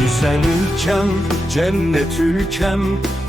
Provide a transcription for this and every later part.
ülkem cennet ülkem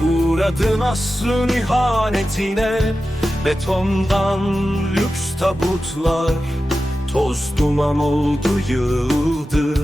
Uğradın asrın ihanetine. Betondan lüks tabutlar Toz duman oldu yığıldı.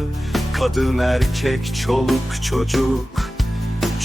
Kadın erkek çoluk çocuk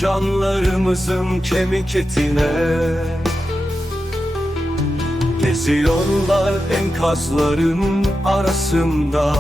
Canlarımızın kemik etine. Geziyorlar enkazların arasında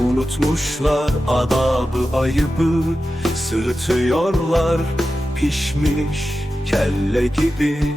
Unutmuşlar adabı ayıbı Sırıtıyorlar. Pişmiş kelle gibi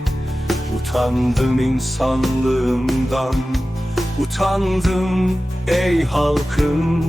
Utandım insanlığımdan. Utandım ey halkım.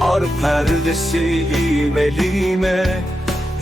Ar perdesi lime lime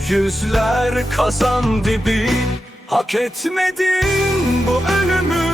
Yüzler kazan dibi Hak etmedim bu ölümü.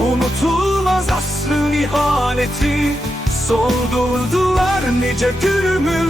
Unutulmaz asrın ihaneti Soldurdular nice gülümü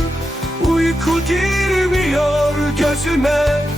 Uyku girmiyor gözüme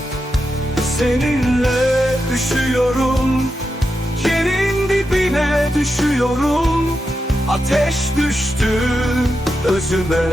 Seninle üşüyorum. Yerin dibine düşüyorum Ateş düştü özüme.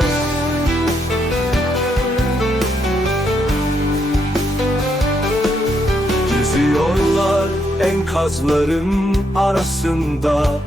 Geziyorlar enkazların arasında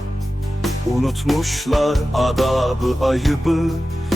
Unutmuşlar adabı ayıbı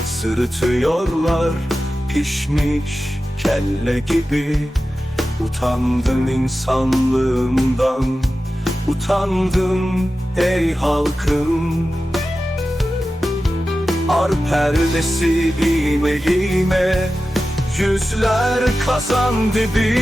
Sırıtıyorlar pişmiş kelle gibi. Utandım insanlığımdan Utandım ey halkım. Ar perdesi lime lime Yüzler kazan dibi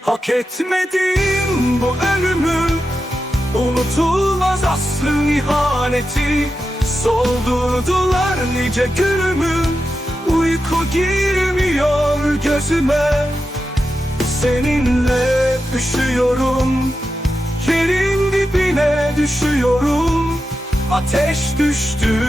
Hak etmedim bu ölümü Unutulmaz asrın ihaneti Soldurdular nice gülümü Uyku girmiyor gözüme. Seninle üşüyorum. Yerin dibine düşüyorum. Ateş düştü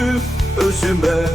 özüme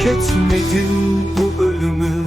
Hak etmedim bu ölümü.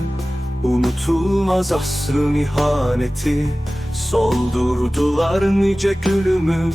Unutulmaz asrın ihaneti Soldurdular nice gülümü.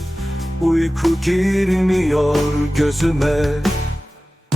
Uyku girmiyor gözüme.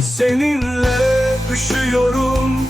Seninle üşüyorum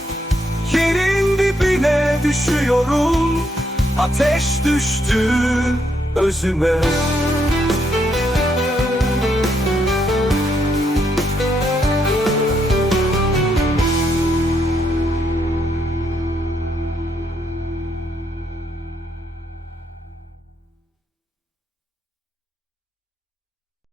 Yerin dibine düşüyorum. Ateş düştü özüme